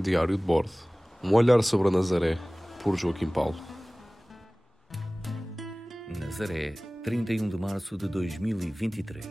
Diário de bordo. Um olhar sobre a Nazaré, por Joaquim Paulo. Nazaré, 31 de março de 2023.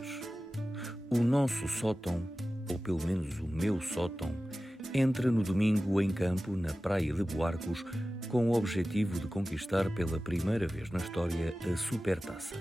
O nosso sótão, ou pelo menos o meu sótão, entra no domingo em campo na Praia de Boarcos com o objetivo de conquistar pela primeira vez na história a Supertaça.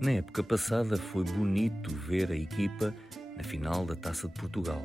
Na época passada foi bonito ver a equipa na final da Taça de Portugal,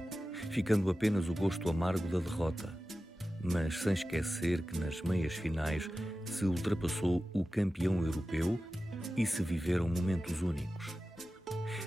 ficando apenas o gosto amargo da derrota. Mas sem esquecer que nas meias finais se ultrapassou o campeão europeu e se viveram momentos únicos.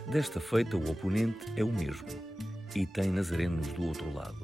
Desta feita, o oponente é o mesmo e tem nazarenos do outro lado,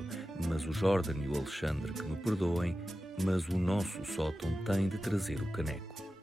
mas o Jordan e o Alexandre que me perdoem, mas o nosso sótão tem de trazer o caneco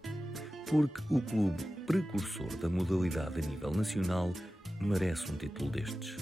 porque o clube precursor da modalidade a nível nacional merece um título destes.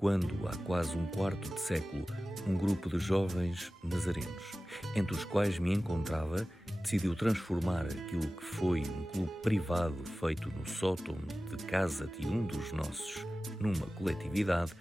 Quando, há quase um quarto de século, um grupo de jovens nazarenos, entre os quais me encontrava, decidiu transformar aquilo que foi um clube privado feito no sótão de casa de um dos nossos numa coletividade,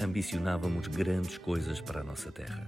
ambicionávamos grandes coisas para a nossa terra.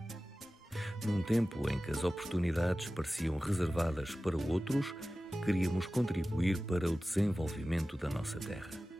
Num tempo em que as oportunidades pareciam reservadas para outros, queríamos contribuir para o desenvolvimento da nossa terra.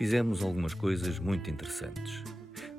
Fizemos algumas coisas muito interessantes.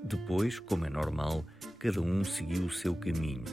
Depois, como é normal, cada um seguiu o seu caminho.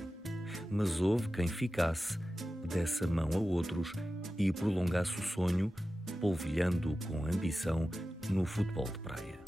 Mas houve quem ficasse, desse a mão a outros e prolongasse o sonho, polvilhando-o com ambição no futebol de praia.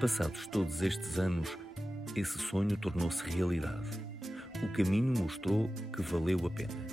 Passados todos estes anos, esse sonho tornou-se realidade. O caminho mostrou que valeu a pena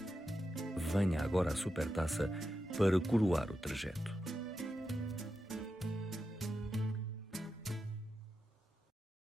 venha agora a supertaça para coroar o trajeto.